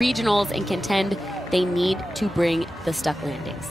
regionals and contend, they need to bring the stuck landings.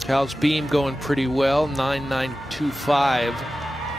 Cal's beam going pretty well, 9925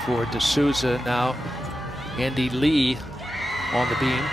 for DeSouza. Now Andy Lee on the beam.